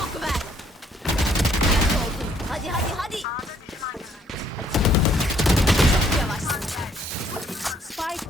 Şok ver. Hadi hadi hadi. Çok yavaşsın. Spike.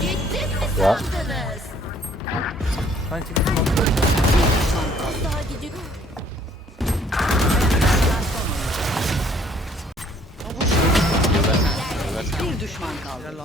Gittim mi Ya. sandınız? Hani çıkmış Az daha gidiyor. Bir düşman kaldı.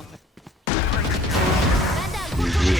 Benden kurtulun.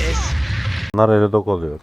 Bunlar 59 oluyor.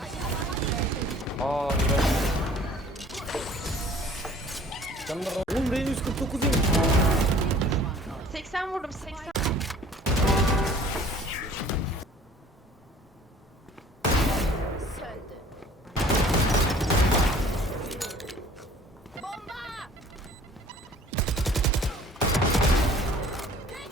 Hazır. Hadi hadi hadi. Aa biraz. Oğlum Reyna 149 yemiş. 80 vurdum 80.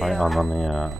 哎，阿难呀。